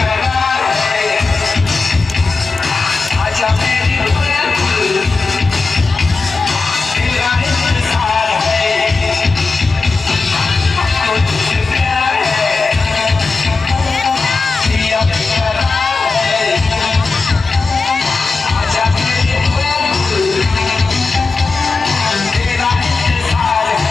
Yeah.